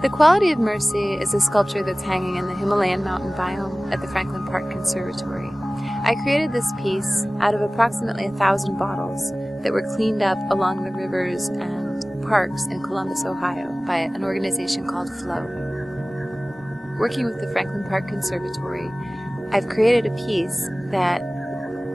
The Quality of Mercy is a sculpture that's hanging in the Himalayan mountain biome at the Franklin Park Conservatory. I created this piece out of approximately a thousand bottles that were cleaned up along the rivers and parks in Columbus, Ohio by an organization called Flow. Working with the Franklin Park Conservatory, I've created a piece that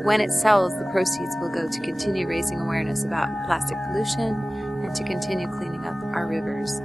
when it sells, the proceeds will go to continue raising awareness about plastic pollution and to continue cleaning up our rivers.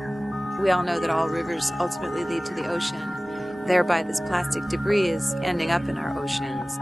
We all know that all rivers ultimately lead to the ocean. Thereby, this plastic debris is ending up in our oceans.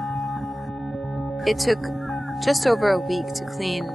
It took just over a week to clean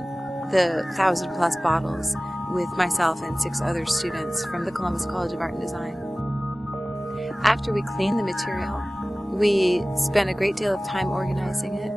the thousand plus bottles with myself and six other students from the Columbus College of Art and Design. After we cleaned the material, we spent a great deal of time organizing it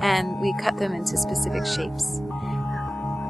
and we cut them into specific shapes.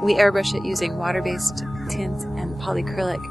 We airbrush it using water-based tint and polyacrylic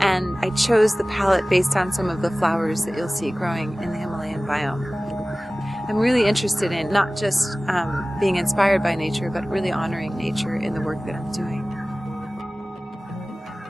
and I chose the palette based on some of the flowers that you'll see growing in the Himalayan biome. I'm really interested in not just um, being inspired by nature, but really honoring nature in the work that I'm doing.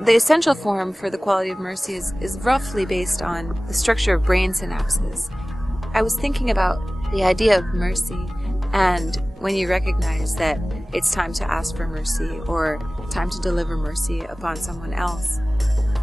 The essential form for the quality of mercy is, is roughly based on the structure of brain synapses. I was thinking about the idea of mercy and when you recognize that it's time to ask for mercy or time to deliver mercy upon someone else,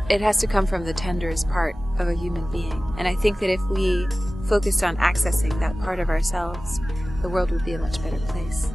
it has to come from the tenderest part of a human being. And I think that if we focused on accessing that part of ourselves, the world would be a much better place.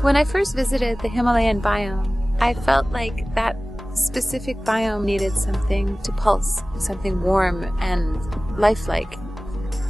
When I first visited the Himalayan biome, I felt like that specific biome needed something to pulse, something warm and lifelike.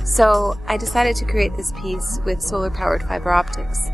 So I decided to create this piece with solar powered fiber optics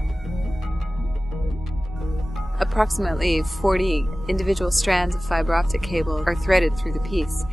Approximately 40 individual strands of fiber optic cable are threaded through the piece.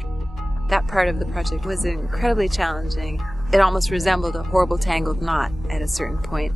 That part of the project was incredibly challenging. It almost resembled a horrible tangled knot at a certain point.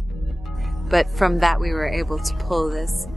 But from that we were able to pull this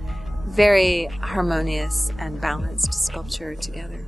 very harmonious and balanced sculpture together.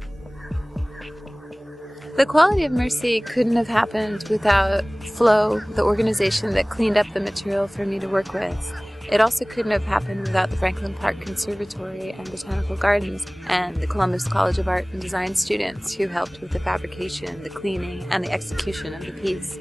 The quality of Mercy couldn't have happened without Flow, the organization that cleaned up the material for me to work with. It also couldn't have happened without the Franklin Park Conservatory and Botanical Gardens and the Columbus College of Art and Design students who helped with the fabrication, the cleaning, and the execution of the piece.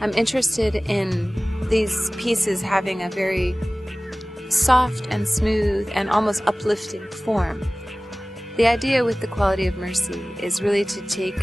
I'm interested in these pieces having a very soft and smooth and almost uplifting form. The idea with the quality of mercy is really to take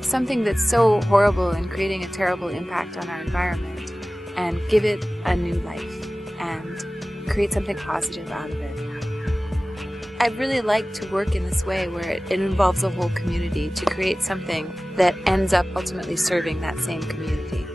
something that's so horrible and creating a terrible impact on our environment and give it a new life and create something positive out of it. I really like to work in this way where it, it, involves a whole community to create something that ends up ultimately serving that same community.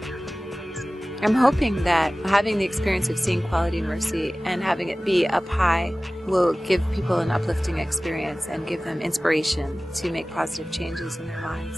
I'm hoping that having the experience of seeing Quality Mercy and having it be up high will give people an uplifting experience and give them inspiration to make positive changes in their lives.